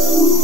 you.